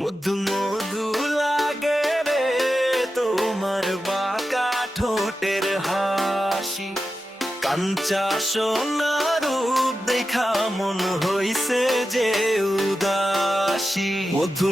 মধু মধু লাগে রে তোমার বাঁকা ঠোঁটের হাসি। কাঞ্চা সোনারূপ দেখা মন হইছে যে উদাসী। মধু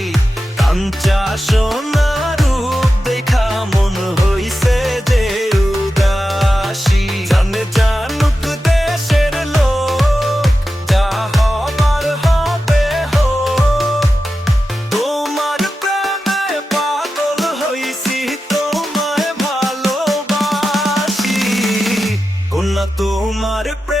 সোনা তোমার প্রেম।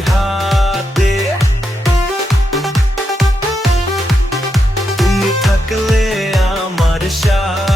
হাতে। তুমি থাকলে আমার সাথে।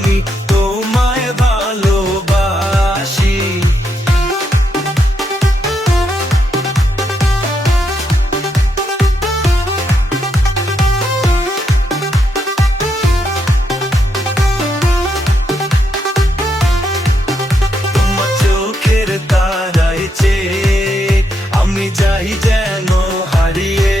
যেন হারিয়ে